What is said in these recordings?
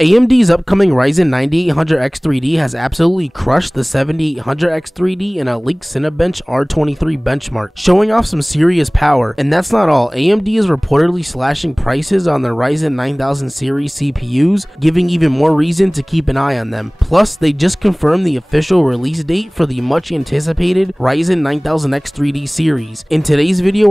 AMD's upcoming Ryzen 9800X3D has absolutely crushed the 7800X3D in a leaked Cinebench R23 benchmark, showing off some serious power. And that's not all, AMD is reportedly slashing prices on their Ryzen 9000 series CPUs, giving even more reason to keep an eye on them. Plus, they just confirmed the official release date for the much anticipated Ryzen 9000X3D series. In today's video,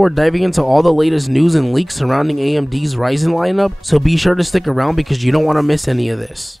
we're diving into all the latest news and leaks surrounding AMD's Ryzen lineup, so be sure to stick around because you don't want to miss any any of this.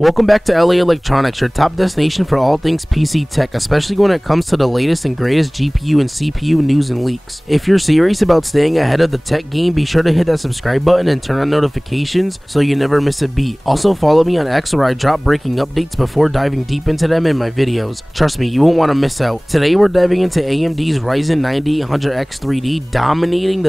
Welcome back to LA Electronics, your top destination for all things PC tech, especially when it comes to the latest and greatest GPU and CPU news and leaks. If you're serious about staying ahead of the tech game, be sure to hit that subscribe button and turn on notifications so you never miss a beat. Also follow me on X where I drop breaking updates before diving deep into them in my videos. Trust me, you won't want to miss out. Today we're diving into AMD's Ryzen 9800X3D dominating the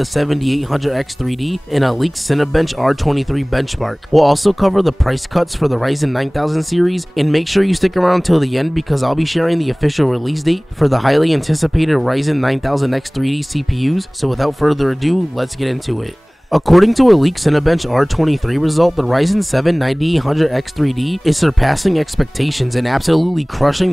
7800X3D in a leaked Cinebench R23 benchmark. We'll also cover the price cuts for the Ryzen 9000 series and make sure you stick around till the end because I'll be sharing the official release date for the highly anticipated Ryzen 9000 X3D CPUs. So without further ado, let's get into it. According to a leaked Cinebench R23 result, the Ryzen 7 9800X3D is surpassing expectations and absolutely crushing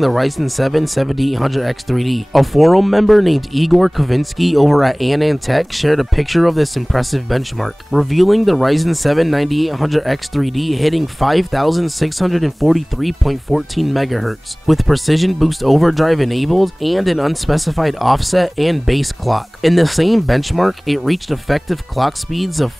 the Ryzen 7 7800X3D. A forum member named Igor Kavinsky over at AnandTech shared a picture of this impressive benchmark, revealing the Ryzen 7 9800X3D hitting 5643.14 MHz with precision boost overdrive enabled and an unspecified offset and base clock. In the same benchmark, it reached effective clock speeds speeds of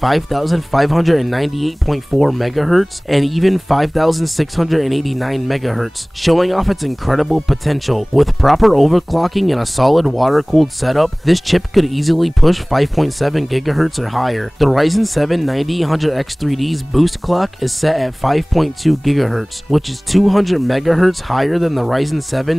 5,598.4 MHz and even 5,689 MHz, showing off its incredible potential. With proper overclocking and a solid water-cooled setup, this chip could easily push 5.7 GHz or higher. The Ryzen 7 9800X3D's boost clock is set at 5.2 GHz, which is 200 MHz higher than the Ryzen 7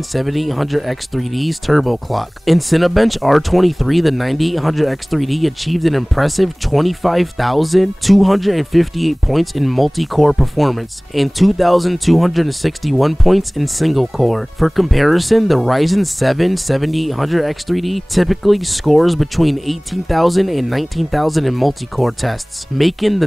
7800X3D's turbo clock. In Cinebench R23, the 9800X3D achieved an impressive 25 25,258 points in multi-core performance and 2,261 points in single core. For comparison, the Ryzen 7 7800X3D typically scores between 18,000 and 19,000 in multi-core tests, making the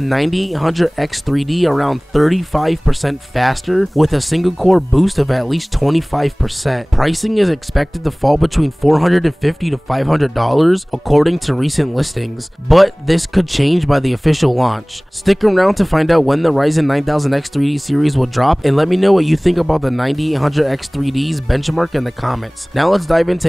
9800X3D around 35% faster with a single core boost of at least 25%. Pricing is expected to fall between $450 to $500 according to recent listings, but this could change changed by the official launch. Stick around to find out when the Ryzen 9000X3D series will drop and let me know what you think about the 9800X3D's benchmark in the comments. Now let's dive into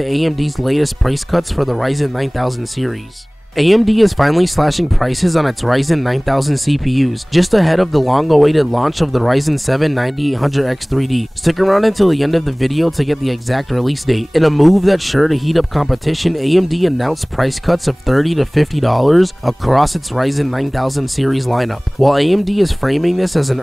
AMD's latest price cuts for the Ryzen 9000 series. AMD is finally slashing prices on its Ryzen 9000 CPUs, just ahead of the long-awaited launch of the Ryzen 7 9800X3D. Stick around until the end of the video to get the exact release date. In a move that's sure to heat up competition, AMD announced price cuts of 30 to $50 across its Ryzen 9000 series lineup. While AMD is framing this as an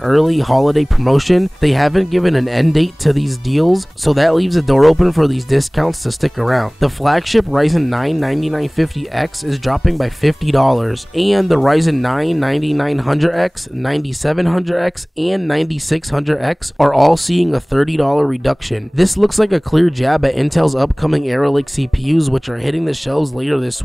early holiday promotion, they haven't given an end date to these deals, so that leaves the door open for these discounts to stick around. The flagship Ryzen 9 9950X is dropping dropping by $50, and the Ryzen 9 9900X, 9700X, and 9600X are all seeing a $30 reduction. This looks like a clear jab at Intel's upcoming Arrow Lake CPUs, which are hitting the shelves later this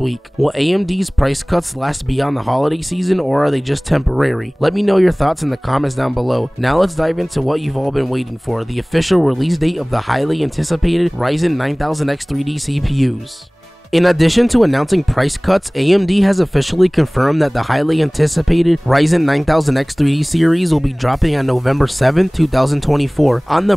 week. Will AMD's price cuts last beyond the holiday season, or are they just temporary? Let me know your thoughts in the comments down below. Now let's dive into what you've all been waiting for, the official release date of the highly anticipated Ryzen 9000X3D CPUs. In addition to announcing price cuts, AMD has officially confirmed that the highly anticipated Ryzen 9000 X3D series will be dropping on November 7, 2024, on the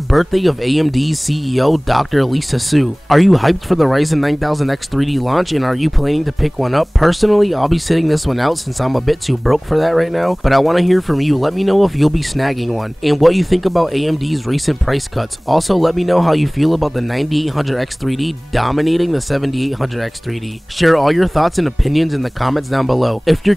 birthday of AMD's CEO, Dr. Lisa Su. Are you hyped for the Ryzen 9000 X3D launch and are you planning to pick one up? Personally, I'll be sitting this one out since I'm a bit too broke for that right now, but I want to hear from you. Let me know if you'll be snagging one and what you think about AMD's recent price cuts. Also, let me know how you feel about the 9800 X3D dominating the 7800 X3D. Share all your thoughts and opinions in the comments down below. If you're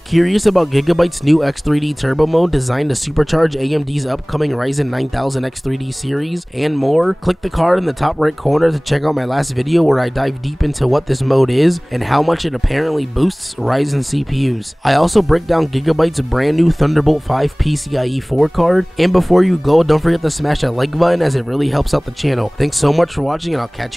curious about Gigabyte's new X3D Turbo mode designed to supercharge AMD's upcoming Ryzen 9000 X3D series and more, click the card in the top right corner to check out my last video where I dive deep into what this mode is and how much it apparently boosts Ryzen CPUs. I also break down Gigabyte's brand new Thunderbolt 5 PCIe 4 card. And before you go, don't forget to smash that like button as it really helps out the channel. Thanks so much for watching and I'll catch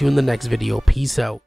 you in the next video. Peace out.